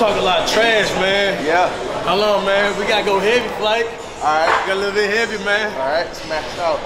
talk a lot of trash, man. Yeah. Hold on, man. We gotta go heavy, flight. All right. Got a little bit heavy, man. All right. Smash out.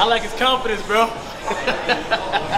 I like his confidence, bro.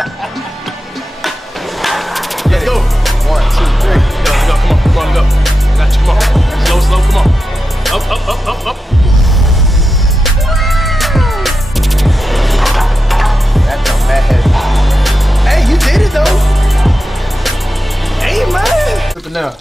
now.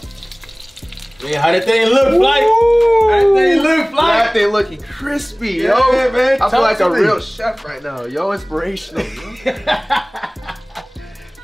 Yeah, how that thing look, flight? How that thing look, That flight? thing looking crispy, Yeah, yo. man. I feel like a me. real chef right now. Yo, inspirational.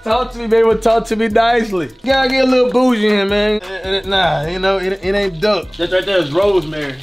Talk to me, baby. Talk to me nicely. You gotta get a little bougie in, man. Nah, you know, it, it ain't duck. That right there is rosemary.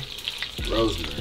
Rosemary.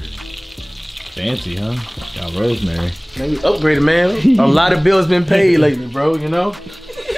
Fancy, huh? Got rosemary. Man, you upgraded, man. a lot of bills been paid lately, bro, you know?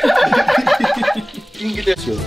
you can get that too.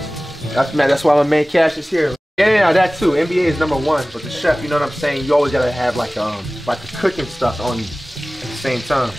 That's man. That's why my main cash is here. Yeah, yeah, that too. NBA is number one, but the chef, you know what I'm saying? You always gotta have like um like the cooking stuff on you at the same time.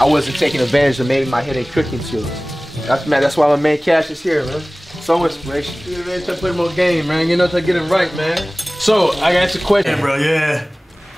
I wasn't taking advantage of maybe my hidden cooking skills. That's man. That's why my main cash is here, man. So inspirational. You man, to put more game, man. You know, to get it right, man. So, I got you a question, bro. Yeah.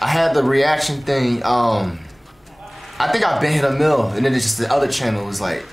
I had the reaction thing. Um, I think I've been hit a mill, and then it's just the other channel was like,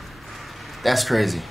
that's crazy.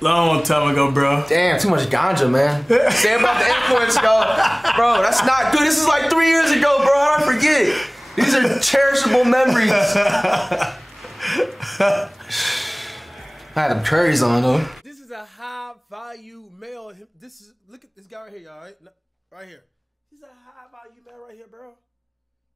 Long time ago, bro. Damn, too much ganja, man. Say about the influence, yo, bro. That's not good. This is like three years ago, bro. How did I forget? These are cherishable memories. I had them curries on though. This is a high value male. This is look at this guy right here, y'all. Right, right here. He's a high value male right here, bro.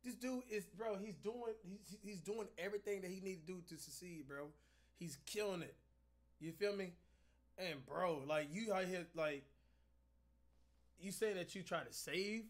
This dude is, bro. He's doing, he's, he's doing everything that he needs to do to succeed, bro. He's killing it. You feel me? And bro, like you out here, like you saying that you try to save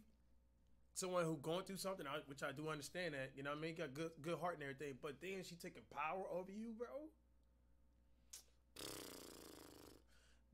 someone who going through something, which I do understand that. You know what I mean? Got good, good heart and everything. But then she taking power over you, bro.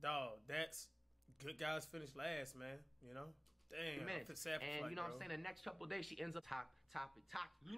Dog, that's good guys finish last, man. You know? Damn. For and Flight, you know what. I'm saying? The next couple of days, she ends up top, topic, top, you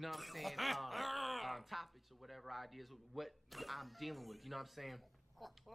know what I'm saying? Um, um, topics or whatever ideas, what I'm dealing with. You know what I'm saying?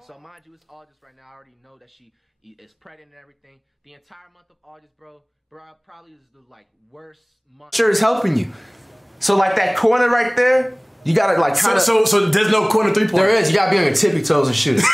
So mind you, it's August right now. I already know that she is pregnant and everything. The entire month of August, bro, bro, probably is the like worst month. Sure is helping you. So like that corner right there, you gotta like So, kind of. so, so there's no corner three point. there is. You gotta be on your tippy toes and shoot it.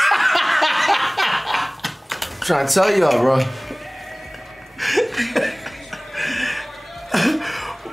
trying to tell y'all, bro.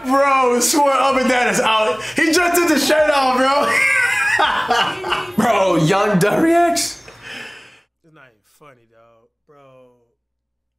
Bro, swore up and down is out. He just took the shirt off, bro. Bro, young Duriax. It's not even funny, dog. Bro,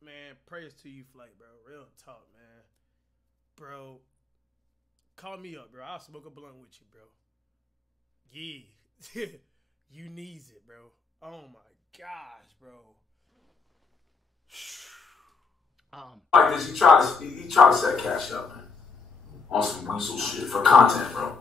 man, praise to you, Flight, bro. Real talk, man. Bro, call me up, bro. I'll smoke a blunt with you, bro. Yeah. you needs it, bro. Oh my gosh, bro. Um, like this, he tried to he, he tried to set cash up, man, on some weasel shit for content, bro.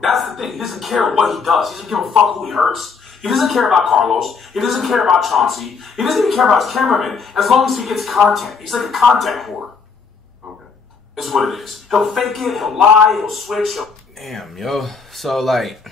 That's the thing. He doesn't care what he does. He doesn't give a fuck who he hurts. He doesn't care about Carlos. He doesn't care about Chauncey. He doesn't even care about his cameraman. As long as he gets content, he's like a content whore. Okay, is what it is. He'll fake it. He'll lie. He'll switch. He'll Damn, yo. So like,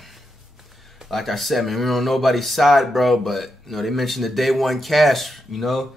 like I said, man, we're on nobody's side, bro. But you know, they mentioned the day one cash. You know,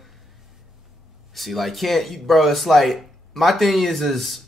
see, like, can't you, bro? It's like my thing is, is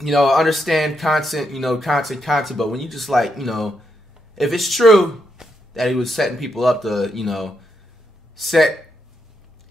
you know, understand content, you know, content, content. But when you just like, you know, if it's true that he was setting people up to, you know, set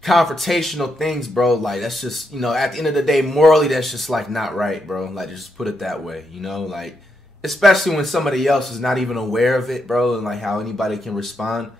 confrontational things, bro, like that's just, you know, at the end of the day, morally, that's just like not right, bro. Like just put it that way, you know, like especially when somebody else is not even aware of it, bro, and like how anybody can respond.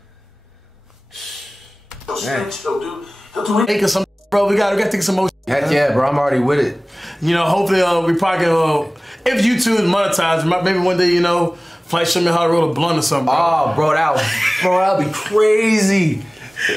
Man. He'll do. He'll do anything. Think of some, bro. We got we got to think some more. Heck yeah, bro, I'm already with it. You know, hopefully uh, we probably uh, if YouTube is monetized, maybe one day, you know, Flight show me how to roll a blunt or something. Bro. Oh, bro, that would, bro, that would be crazy.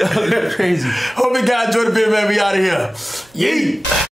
That would be crazy. Hope you guys enjoyed the video, man. We out of here. Yeet.